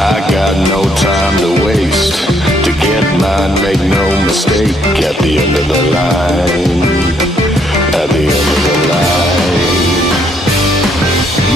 I got no time to waste. To get mine, make no mistake. At the end of the line, at the end of the line.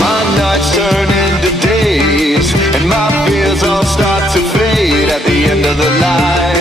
My nights turn into days, and my fears all start to fade at the end of the line.